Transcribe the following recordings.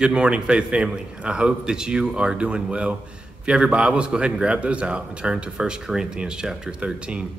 Good morning, Faith family. I hope that you are doing well. If you have your Bibles, go ahead and grab those out and turn to 1 Corinthians chapter 13.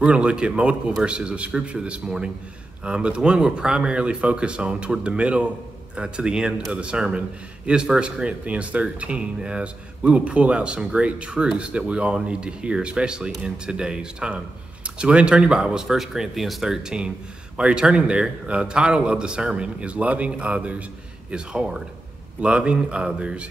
We're going to look at multiple verses of Scripture this morning, um, but the one we'll primarily focus on toward the middle uh, to the end of the sermon is 1 Corinthians 13, as we will pull out some great truths that we all need to hear, especially in today's time. So go ahead and turn your Bibles, 1 Corinthians 13. While you're turning there, the uh, title of the sermon is Loving Others is hard. Loving others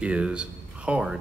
is hard.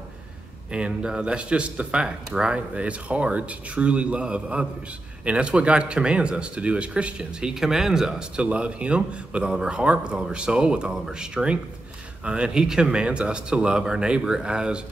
And uh, that's just the fact, right? It's hard to truly love others. And that's what God commands us to do as Christians. He commands us to love Him with all of our heart, with all of our soul, with all of our strength. Uh, and He commands us to love our neighbor as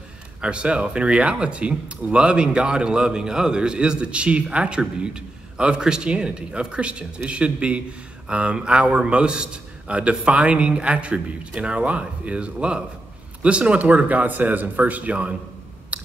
ourselves. In reality, loving God and loving others is the chief attribute of Christianity, of Christians. It should be um, our most uh, defining attribute in our life is love. Listen to what the Word of God says in 1 John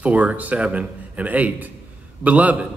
4 7 and 8. Beloved,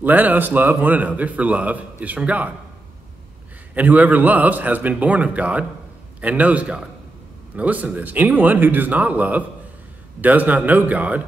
let us love one another, for love is from God. And whoever loves has been born of God and knows God. Now, listen to this. Anyone who does not love does not know God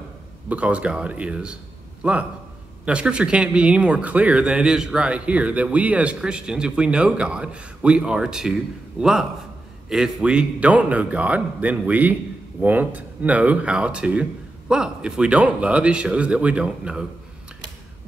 because God is love. Now, Scripture can't be any more clear than it is right here that we as Christians, if we know God, we are to love. If we don't know God, then we won't know how to love. If we don't love, it shows that we don't know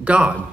God.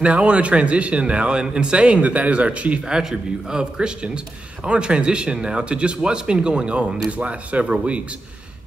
Now, I want to transition now, and in saying that that is our chief attribute of Christians, I want to transition now to just what's been going on these last several weeks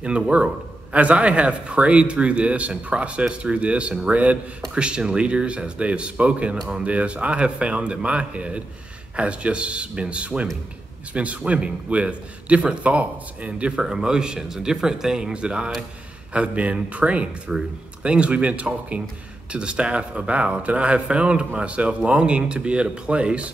in the world as I have prayed through this and processed through this and read Christian leaders as they have spoken on this, I have found that my head has just been swimming. It's been swimming with different thoughts and different emotions and different things that I have been praying through, things we've been talking to the staff about. And I have found myself longing to be at a place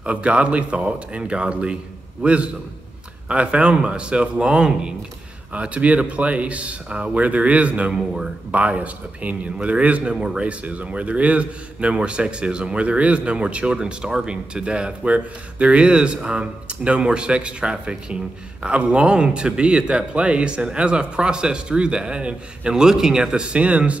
of godly thought and godly wisdom. I have found myself longing uh, to be at a place uh, where there is no more biased opinion, where there is no more racism, where there is no more sexism, where there is no more children starving to death, where there is um, no more sex trafficking. I've longed to be at that place, and as I've processed through that and, and looking at the sins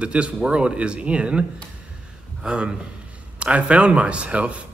that this world is in, um, I found myself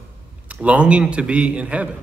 longing to be in heaven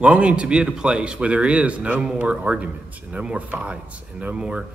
longing to be at a place where there is no more arguments and no more fights and no more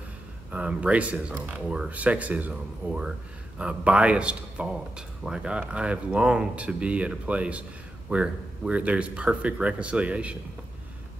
um, racism or sexism or uh, biased thought. Like I, I have longed to be at a place where where there's perfect reconciliation.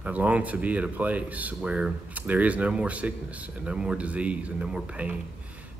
I've longed to be at a place where there is no more sickness and no more disease and no more pain,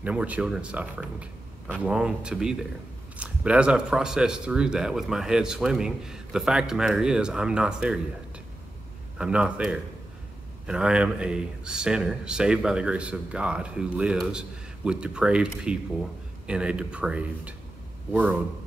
no more children suffering. I've longed to be there. But as I've processed through that with my head swimming, the fact of the matter is, I'm not there yet. I'm not there. And I am a sinner saved by the grace of God who lives with depraved people in a depraved world.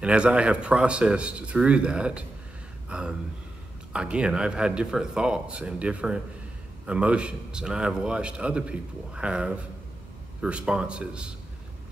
And as I have processed through that, um, again, I've had different thoughts and different emotions, and I have watched other people have the responses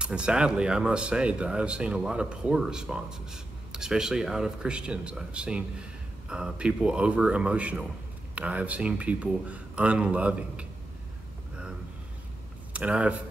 and sadly, I must say that I've seen a lot of poor responses, especially out of Christians. I've seen uh, people over emotional. I've seen people unloving. Um, and I've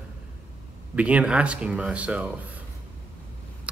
began asking myself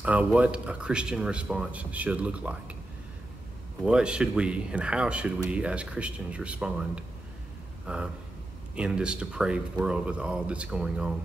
uh, what a Christian response should look like. What should we and how should we as Christians respond uh, in this depraved world with all that's going on?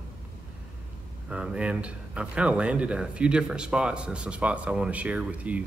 Um, and I've kind of landed at a few different spots and some spots I want to share with you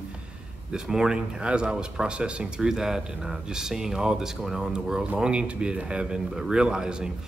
this morning as I was processing through that and uh, just seeing all that's going on in the world, longing to be at heaven, but realizing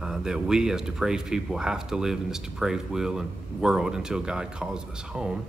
uh, that we as depraved people have to live in this depraved will and world until God calls us home.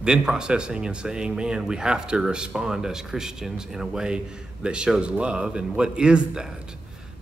Then processing and saying, man, we have to respond as Christians in a way that shows love. And what is that?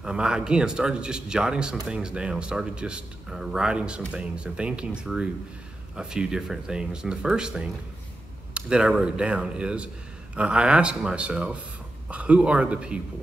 Um, I again started just jotting some things down, started just uh, writing some things and thinking through a few different things. And the first thing that I wrote down is uh, I asked myself, who are the people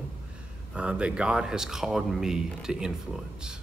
uh, that God has called me to influence?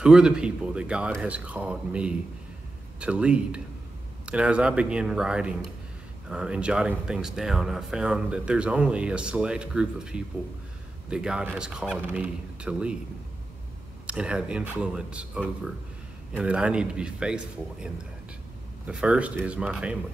Who are the people that God has called me to lead? And as I began writing uh, and jotting things down, I found that there's only a select group of people that God has called me to lead and have influence over, and that I need to be faithful in that. The first is my family.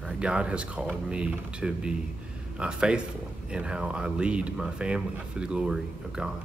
Right? God has called me to be uh, faithful in how I lead my family for the glory of God.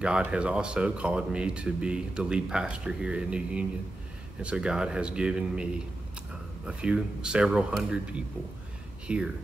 God has also called me to be the lead pastor here at New Union. And so God has given me um, a few, several hundred people here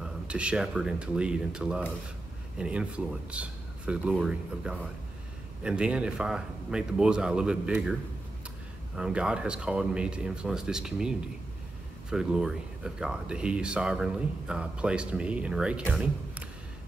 um, to shepherd and to lead and to love and influence for the glory of God. And then if I make the bullseye a little bit bigger, um, God has called me to influence this community for the glory of God. That He sovereignly uh, placed me in Ray County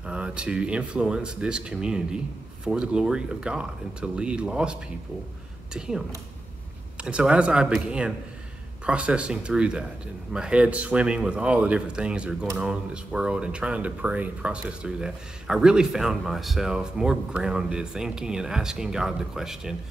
uh, to influence this community for the glory of God and to lead lost people to Him. And so as I began processing through that and my head swimming with all the different things that are going on in this world and trying to pray and process through that, I really found myself more grounded, thinking and asking God the question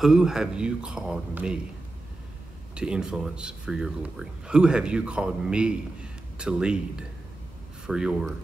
Who have you called me to influence for your glory? Who have you called me to lead for your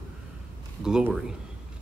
glory?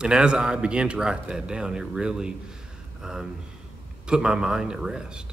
And as I began to write that down, it really um, put my mind at rest.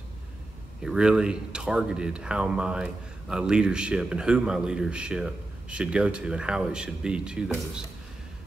It really targeted how my uh, leadership and who my leadership should go to and how it should be to those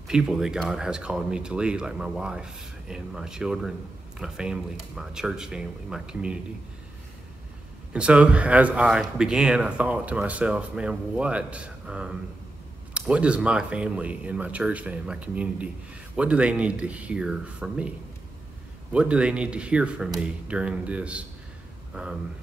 people that God has called me to lead, like my wife and my children, my family, my church family, my community. And so as I began, I thought to myself, man, what, um, what does my family and my church family, my community, what do they need to hear from me? What do they need to hear from me during this um,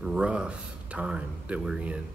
rough time that we're in?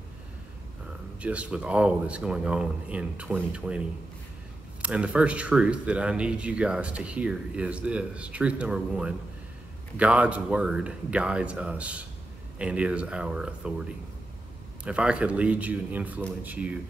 Um, just with all that's going on in 2020. And the first truth that I need you guys to hear is this truth number one God's word guides us and is our authority. If I could lead you and influence you,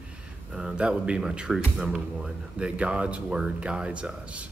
uh, that would be my truth number one that God's word guides us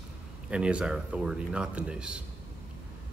and is our authority, not the news.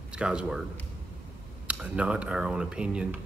It's God's word, not our own opinion,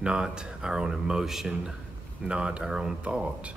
not our own emotion, not our own thought.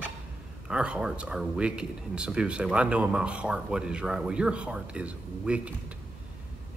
Our hearts are wicked. And some people say, Well, I know in my heart what is right. Well, your heart is wicked.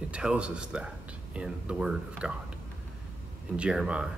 It tells us that in the Word of God, in Jeremiah,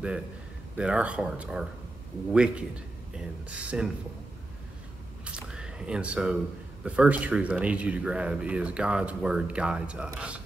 that, that our hearts are wicked and sinful. And so the first truth I need you to grab is God's word guides us.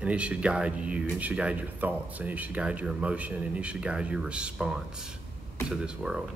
And it should guide you, and should guide your thoughts, and it should guide your emotion, and it should guide your response to this world.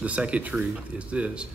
The second truth is this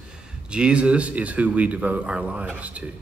Jesus is who we devote our lives to,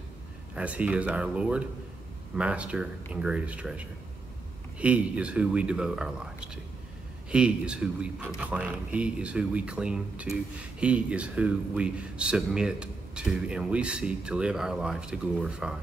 as he is our Lord, Master, and greatest treasure. He is who we devote our lives to. He is who we proclaim. He is who we cling to. He is who we submit to, and we seek to live our life to glorify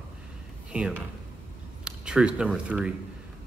Him. Truth number three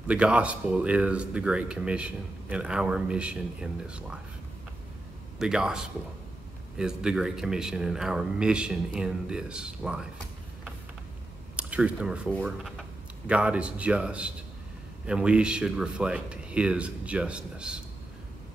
the gospel is the Great Commission and our mission in this life. The gospel is the Great Commission and our mission in this life. Truth number four God is just, and we should reflect His justness.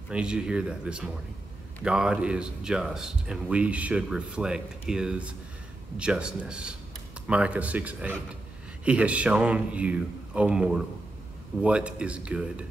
I need you to hear that this morning. God is just, and we should reflect his justness. Micah 6 8. He has shown you, O mortal, what is good.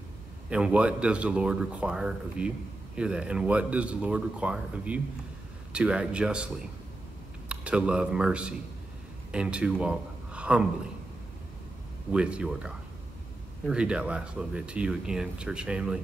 And what does the Lord require of you? Hear that. And what does the Lord require of you? To act justly, to love mercy, and to walk humbly with your God. Let me read that last little bit to you again, church family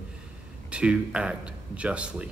to act justly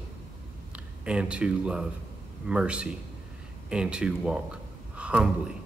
and to love mercy and to walk humbly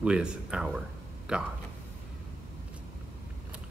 with our God.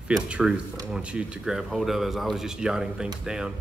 Fifth truth I want you to grab hold of as I was just jotting things down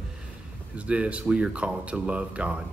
is this we are called to love God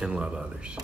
and love others.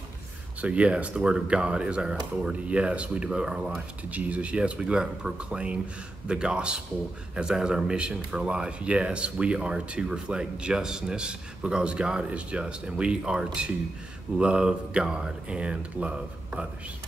So, yes, the Word of God is our authority. Yes, we devote our life to Jesus. Yes, we go out and proclaim the gospel as, as our mission for life. Yes, we are to reflect justness because God is just, and we are to love God and love others.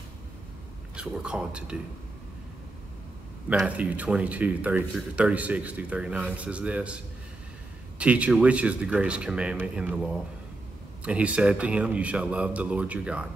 That's what we're called to do. Matthew 22, 36 through 39 says this Teacher, which is the greatest commandment in the law? And he said to him, You shall love the Lord your God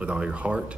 with all your heart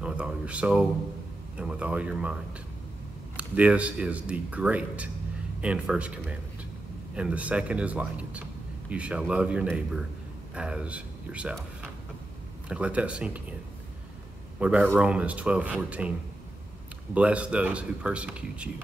and with all your soul and with all your mind. This is the great and first commandment. And the second is like it you shall love your neighbor as yourself. Like, let that sink in. What about Romans 12 14? Bless those who persecute you.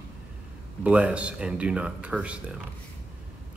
Bless and do not curse them.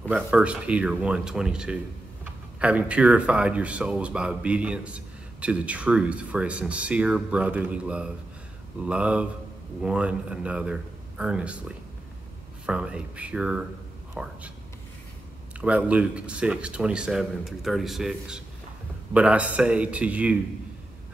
What about 1 Peter 1 22? Having purified your souls by obedience to the truth for a sincere brotherly love, love one another earnestly from a pure heart. What about Luke 6 27 through 36? But I say to you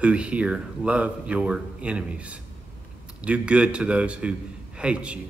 who hear, love your enemies. Do good to those who hate you.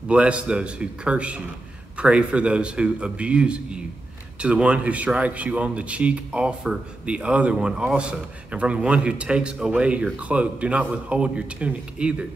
Bless those who curse you. Pray for those who abuse you. To the one who strikes you on the cheek, offer the other one also. And from the one who takes away your cloak, do not withhold your tunic either.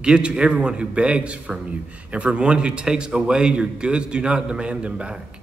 Give to everyone who begs from you. And from one who takes away your goods, do not demand them back.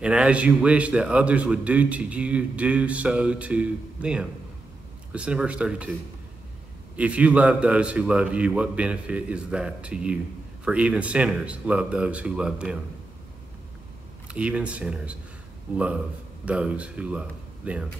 And as you wish that others would do to you, do so to them. Listen to verse 32. If you love those who love you, what benefit is that to you? For even sinners love those who love them. Even sinners love those who love them.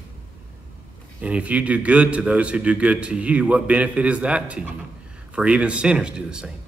And if you do good to those who do good to you, what benefit is that to you? For even sinners do the same.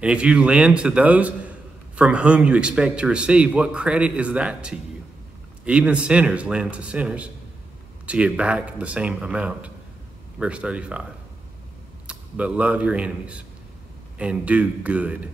And if you lend to those from whom you expect to receive, what credit is that to you? Even sinners lend to sinners to get back the same amount. Verse 35. But love your enemies and do good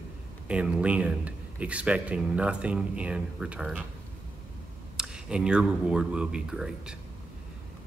and lend, expecting nothing in return. And your reward will be great.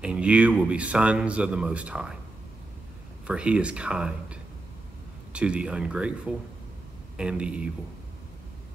And you will be sons of the Most High, for he is kind to the ungrateful and the evil.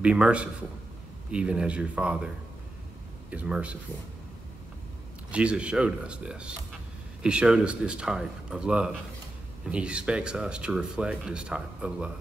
Be merciful, even as your Father is merciful. Jesus showed us this. He showed us this type of love, and He expects us to reflect this type of love,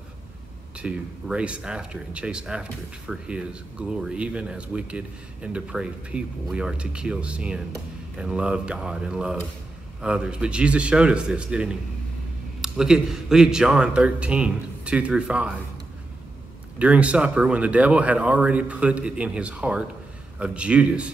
to race after it and chase after it for His glory. Even as wicked and depraved people, we are to kill sin and love God and love others. But Jesus showed us this, didn't He? Look at, look at John 13, 2 through 5 during supper, when the devil had already put it in his heart of Judas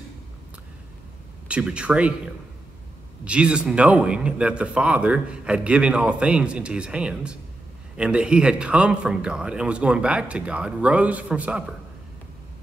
to betray him, Jesus, knowing that the Father had given all things into his hands, and that he had come from God and was going back to God, rose from supper.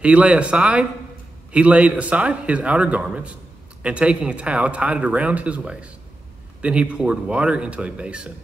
He lay aside, he laid aside his outer garments, and taking a towel, tied it around his waist. Then he poured water into a basin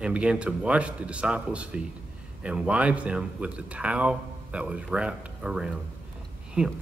and began to wash the disciples' feet and wipe them with the towel that was wrapped around him.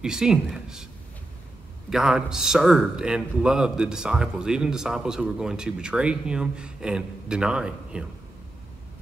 You seen this? God served and loved the disciples, even disciples who were going to betray him and deny him.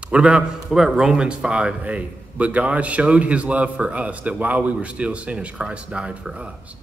What about, what about Romans 5 8? But God showed his love for us that while we were still sinners, Christ died for us.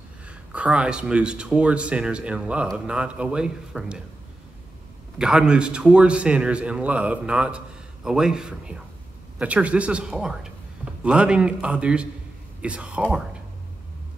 Christ moves towards sinners in love, not away from them. God moves towards sinners in love, not away from Him. Now, church, this is hard. Loving others is hard.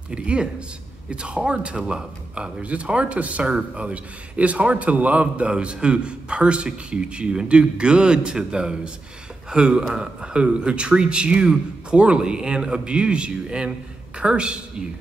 It is. It's hard to love others. It's hard to serve others. It's hard to love those who persecute you and do good to those who, uh, who, who treat you poorly and abuse you and curse you.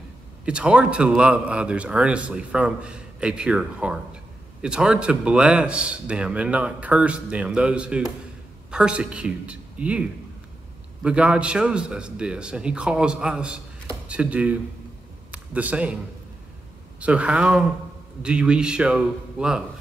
It's hard to love others earnestly from a pure heart. It's hard to bless them and not curse them, those who persecute you. But God shows us this, and He calls us to do the same. So, how do we show love?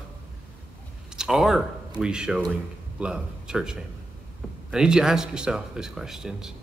Are we showing love, church family? I need you to ask yourself those questions.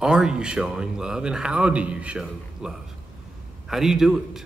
Are you showing love, and how do you show love? How do you do it?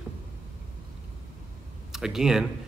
Again,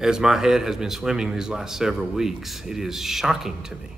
as my head has been swimming these last several weeks, it is shocking to me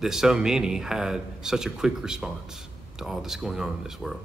that so many had such a quick response to all that's going on in this world.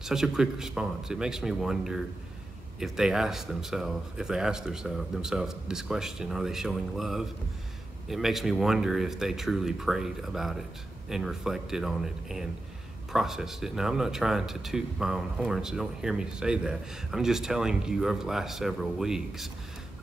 Such a quick response. It makes me wonder if they ask themselves, if they ask themselves, themselves this question, are they showing love? It makes me wonder if they truly prayed about it and reflected on it and processed it. Now, I'm not trying to toot my own horn, so don't hear me say that. I'm just telling you over the last several weeks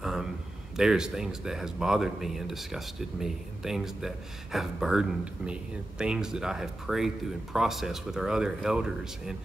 um, there's things that has bothered me and disgusted me and things that have burdened me and things that I have prayed through and processed with our other elders and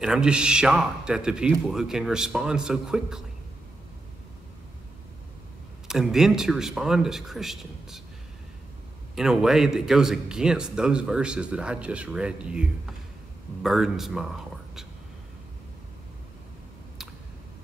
and I'm just shocked at the people who can respond so quickly. And then to respond as Christians in a way that goes against those verses that I just read you burdens my heart.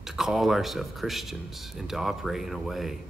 To call ourselves Christians and to operate in a way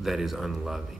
that is unloving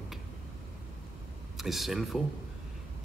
is sinful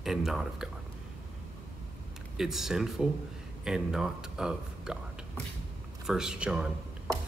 and not of God. It's sinful and not of God. 1 John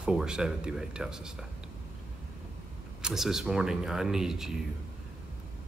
4 7 through 8 tells us that. And so this morning, I need you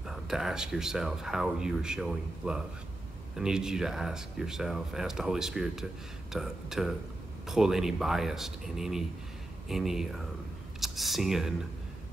um, to ask yourself how you are showing love. I need you to ask yourself, ask the Holy Spirit to, to, to pull any bias and any, any um, sin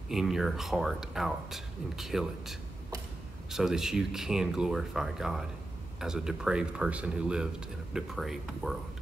in your heart out and kill it so that you can glorify God as a depraved person who lived in a depraved world?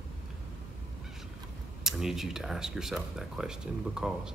I need you to ask yourself that question because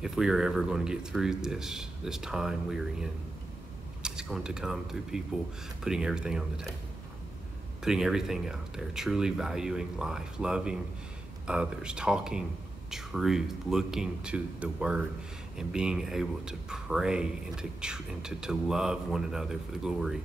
if we are ever going to get through this this time we are in, it's going to come through people putting everything on the table, putting everything out there, truly valuing life, loving others, talking truth, looking to the Word, and being able to pray and to, and to, to love one another for the glory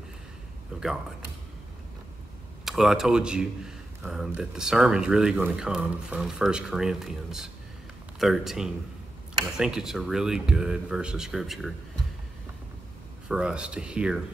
of God. Well, I told you um, that the sermon's really going to come from 1 Corinthians 13. I think it's a really good verse of Scripture for us to hear.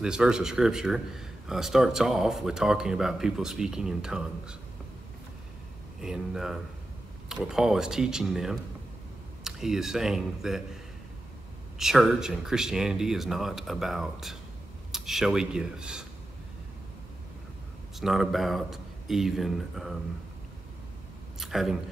This verse of Scripture uh, starts off with talking about people speaking in tongues. And uh, what Paul is teaching them, he is saying that church and Christianity is not about showy gifts it's not about even um, having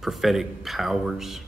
prophetic powers,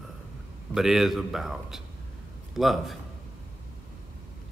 um, but it is about love.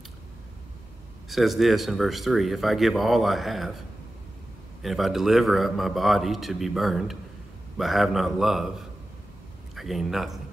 It says this in verse 3 If I give all I have, and if I deliver up my body to be burned, but have not love, I gain nothing.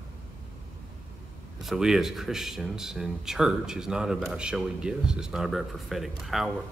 So, we as Christians in church is not about showy gifts, it's not about prophetic power,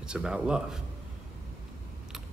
it's about love.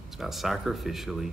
It's about sacrificially,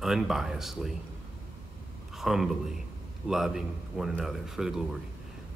unbiasedly, humbly loving one another for the glory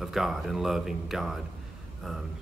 of God and loving God um,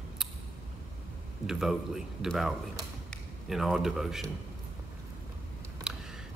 devotedly, devoutly, in all devotion.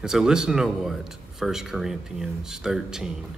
And so, listen to what 1 Corinthians 13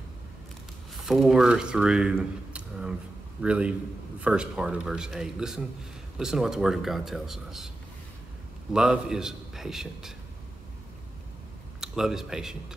4 through um, really first part of verse 8. Listen, listen to what the Word of God tells us. Love is patient. Love is patient.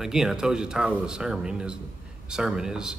Again, I told you the title of the sermon is sermon is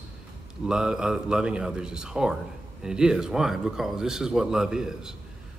love, uh, loving others is hard, and it is. Why? Because this is what love is.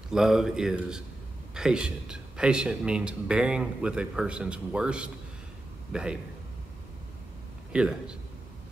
Love is patient. Patient means bearing with a person's worst behavior. Hear that.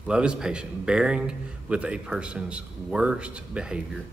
Love is patient, bearing with a person's worst behavior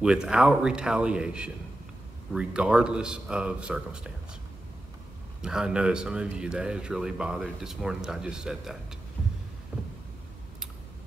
without retaliation, regardless of circumstance. Now, I know some of you that has really bothered this morning I just said that.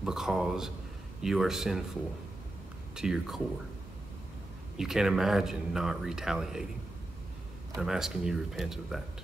Because you are sinful to your core. You can't imagine not retaliating. I'm asking you to repent of that.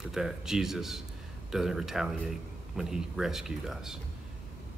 That, that Jesus doesn't retaliate when he rescued us.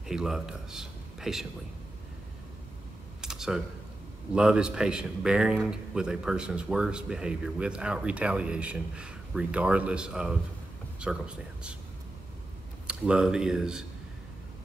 He loved us patiently. So, love is patient, bearing with a person's worst behavior without retaliation, regardless of circumstance. Love is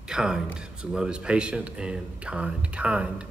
kind. So, love is patient and kind. Kind,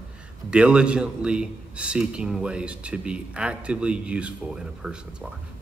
diligently seeking ways to be actively useful in a person's life.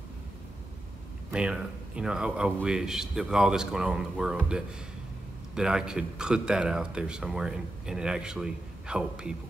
Man, you know, I, I, wish that with all this going on in the world that that I could put that out there somewhere and, and it actually help people.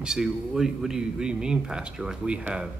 You see, what do you, what do you what do you mean, Pastor? Like we have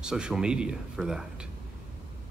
social media for that,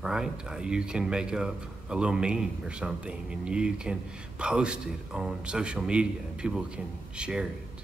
right? Uh, you can make up a little meme or something, and you can post it on social media, and people can share it.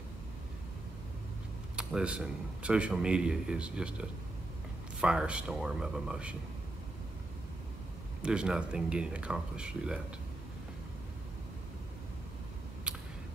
Listen, social media is just a firestorm of emotion. There's nothing getting accomplished through that.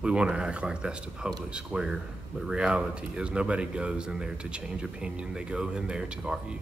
We want to act like that's the public square, but reality is nobody goes in there to change opinion. They go in there to argue,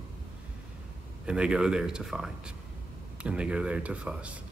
and they go there to fight, and they go there to fuss,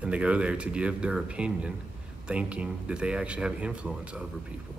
and they go there to give their opinion, thinking that they actually have influence over people.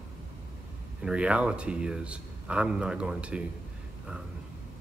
And reality is, I'm not going to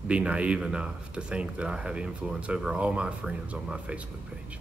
be naive enough to think that I have influence over all my friends on my Facebook page.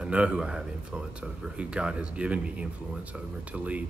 I know who I have influence over, who God has given me influence over to lead,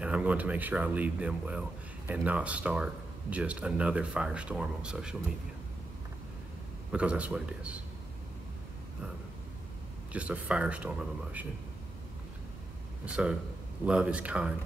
and I'm going to make sure I lead them well and not start just another firestorm on social media because that's what it is. Um, just a firestorm of emotion. So, love is kind.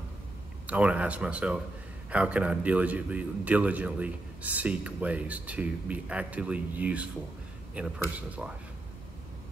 I want to ask myself, how can I diligently, diligently seek ways to be actively useful in a person's life?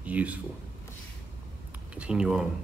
Useful. Continue on.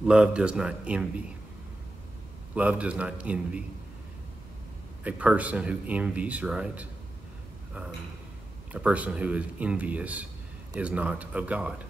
Love does not envy. Love does not envy. A person who envies, right? Um, a person who is envious is not of God.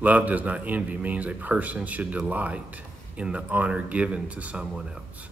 Love does not envy means a person should delight in the honor given to someone else.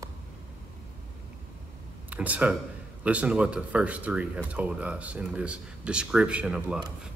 And so, listen to what the first three have told us in this description of love.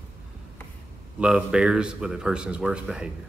Love bears with a person's worst behavior.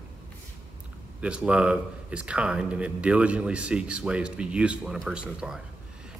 This love is kind and it diligently seeks ways to be useful in a person's life.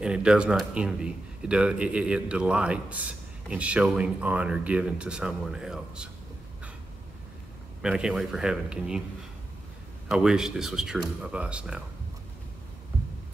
And it does not envy, it, does, it, it delights in showing honor given to someone else. Man, I can't wait for heaven, can you? I wish this was true of us now.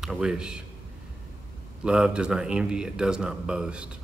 I wish. Love does not envy, it does not boast,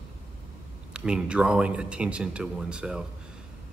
meaning drawing attention to oneself,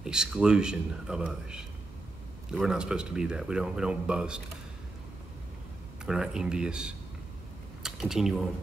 exclusion of others. We're not supposed to be that. We don't, we don't boast. We're not envious. Continue on.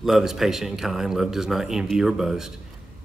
Love is patient and kind. Love does not envy or boast.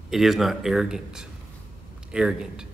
It is not arrogant. Arrogant.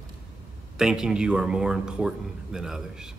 Thinking you are more important than others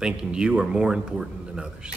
thinking you are more important than others.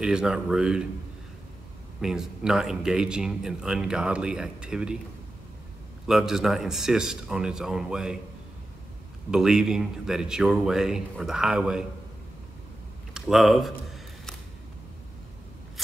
It is not rude, it means not engaging in ungodly activity. Love does not insist on its own way, believing that it's your way or the highway. Love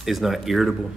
is not irritable,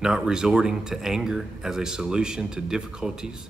not resorting to anger as a solution to difficulties,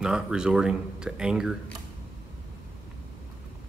not resorting to anger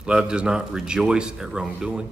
Love does not rejoice at wrongdoing,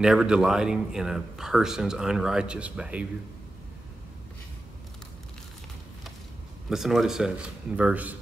never delighting in a person's unrighteous behavior. Listen to what it says in verse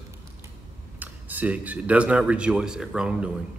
6. It does not rejoice at wrongdoing,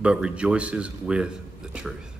but rejoices with the truth.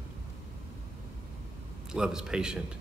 Love is patient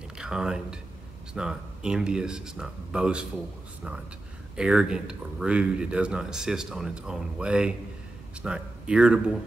and kind. It's not envious. It's not boastful. It's not arrogant or rude. It does not insist on its own way. It's not irritable,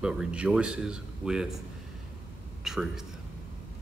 but rejoices with truth,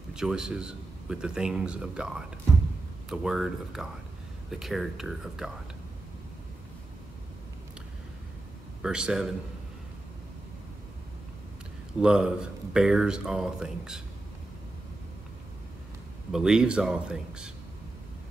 rejoices with the things of God, the Word of God, the character of God. Verse 7 Love bears all things, believes all things,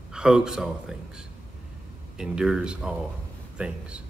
hopes all things, endures all things.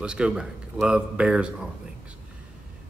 Let's go back. Love bears all things,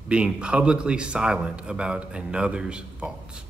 being publicly silent about another's faults.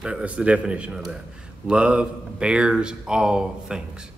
That's the definition of that. Love bears all things,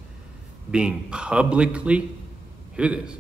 being publicly, hear this,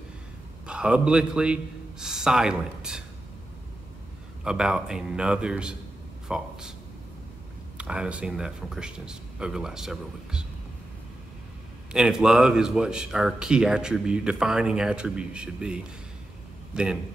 publicly silent about another's faults. I haven't seen that from Christians over the last several weeks. And if love is what our key attribute, defining attribute should be, then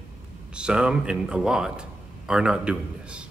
some and a lot are not doing this.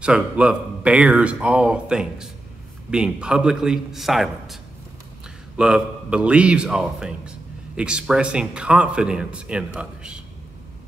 So love bears all things, being publicly silent. Love believes all things, expressing confidence in others.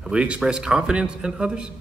Have we expressed confidence in others?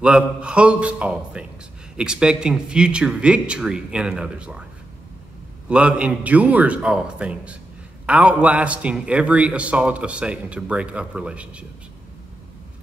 Love hopes all things, expecting future victory in another's life. Love endures all things, outlasting every assault of Satan to break up relationships.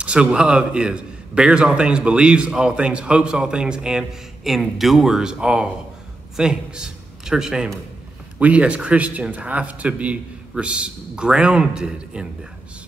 So, love is bears all things, believes all things, hopes all things, and endures all things. Church family, we as Christians have to be res- grounded in this.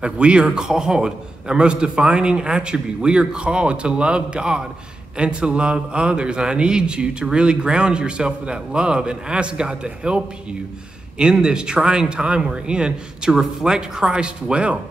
Like we are called, our most defining attribute, we are called to love God and to love others. And I need you to really ground yourself with that love and ask God to help you in this trying time we're in to reflect Christ well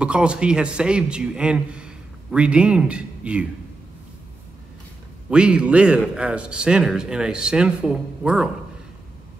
because he has saved you and redeemed you. We live as sinners in a sinful world.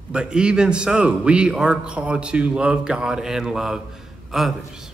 But even so, we are called to love God and love others.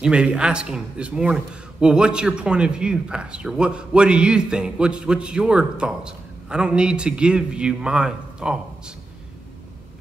You may be asking this morning, well, what's your point of view, Pastor? What, what do you think? What's, what's your thoughts? I don't need to give you my thoughts.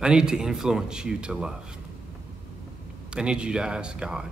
I need to influence you to love. I need you to ask God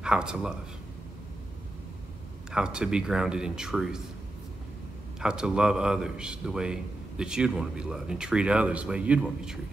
how to love, how to be grounded in truth, how to love others the way that you'd want to be loved and treat others the way you'd want to be treated.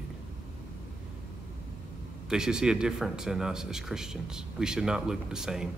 They should see a difference in us as Christians. We should not look the same.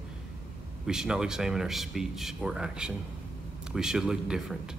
We should not look the same in our speech or action. We should look different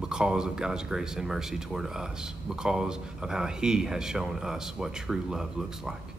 because of God's grace and mercy toward us, because of how He has shown us what true love looks like.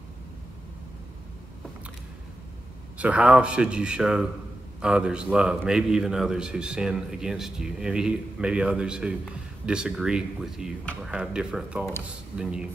So, how should you show others love? Maybe even others who sin against you, maybe, maybe others who disagree with you or have different thoughts than you.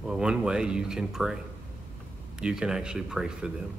Well, one way you can pray. You can actually pray for them.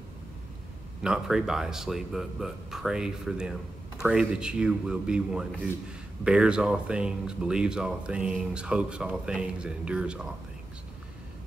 Not pray biasly, but, but pray for them. Pray that you will be one who bears all things, believes all things, hopes all things, and endures all things.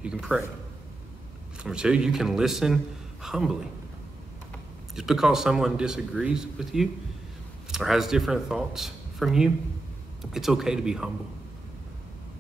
You can pray. Number two, you can listen humbly. Just because someone disagrees with you or has different thoughts from you, it's okay to be humble.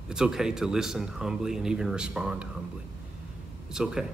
It's okay to listen humbly and even respond humbly. It's okay.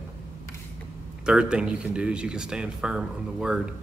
Third thing you can do is you can stand firm on the word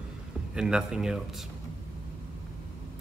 and nothing else.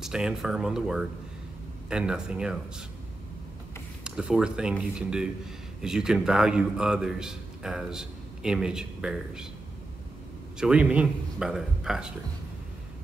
Stand firm on the word and nothing else. The fourth thing you can do is you can value others as image bearers. So, what do you mean by that, Pastor?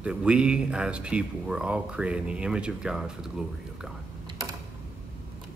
That we as people were all created in the image of God for the glory of God.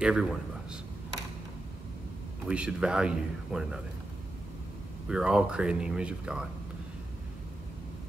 Every one of us. We should value one another. We are all created in the image of God.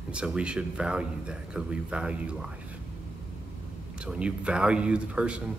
And so we should value that because we value life. So when you value the person,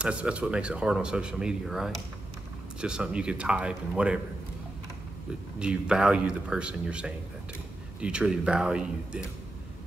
that's, that's what makes it hard on social media, right? It's just something you could type and whatever. Do you value the person you're saying that to? Do you truly value them?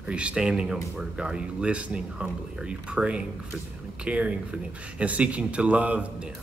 Are you standing on the Word of God? Are you listening humbly? Are you praying for them and caring for them and seeking to love them?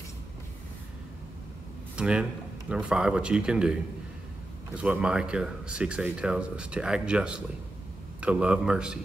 And then, number five, what you can do is what Micah 6 8 tells us to act justly, to love mercy,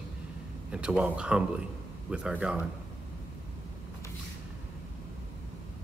and to walk humbly with our God.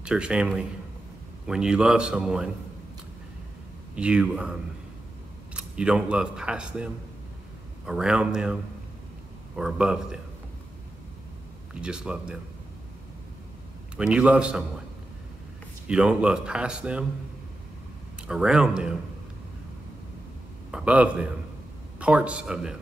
Church family, when you love someone, you, um, you don't love past them, around them, or above them. You just love them. When you love someone, you don't love past them, around them, above them, parts of them.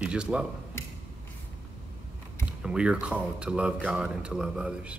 You just love them. And we are called to love God and to love others.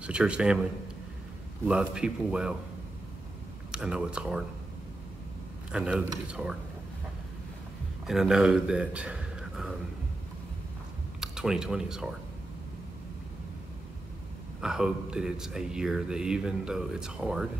So, church family, love people well. I know it's hard. I know that it's hard. And I know that um, 2020 is hard. I hope that it's a year that even though it's hard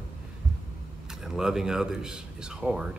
and loving others is hard,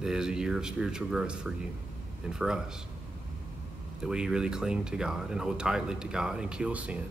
that is a year of spiritual growth for you and for us. That we really cling to God and hold tightly to God and kill sin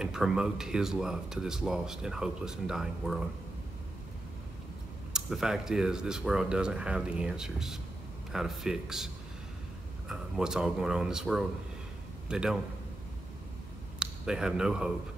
and promote His love to this lost and hopeless and dying world. The fact is, this world doesn't have the answers how to fix um, what's all going on in this world. They don't. They have no hope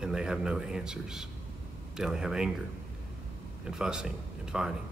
and they have no answers. They only have anger and fussing and fighting.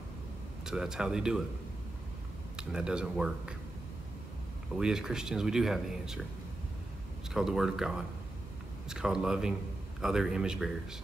So that's how they do it. And that doesn't work. But we as Christians, we do have the answer. It's called the Word of God. It's called loving other image bearers.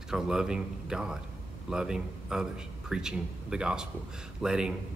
It's called loving God, loving others, preaching the gospel, letting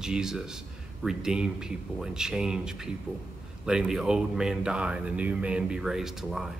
Jesus redeem people and change people, letting the old man die and the new man be raised to life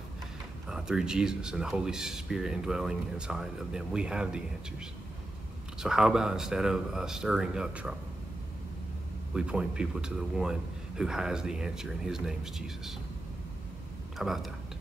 uh, through Jesus and the Holy Spirit indwelling inside of them. We have the answers. So, how about instead of uh, stirring up trouble, we point people to the one who has the answer, and his name's Jesus? How about that?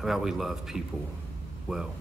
How about we love people well?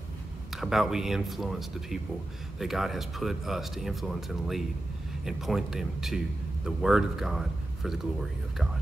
How about we influence the people that God has put us to influence and lead and point them to the Word of God for the glory of God?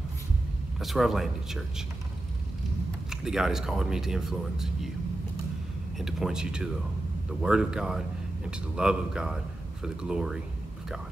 That's where I've landed, church. That God has called me to influence you and to point you to the, the Word of God and to the love of God for the glory of God.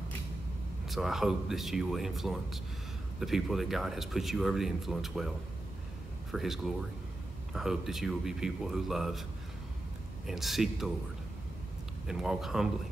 So I hope that you will influence the people that God has put you over to influence well for His glory. I hope that you will be people who love and seek the Lord and walk humbly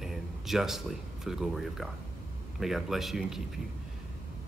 and justly for the glory of God. May God bless you and keep you.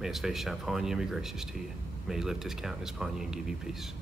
May his face shine upon you and be gracious to you. May he lift his countenance upon you and give you peace.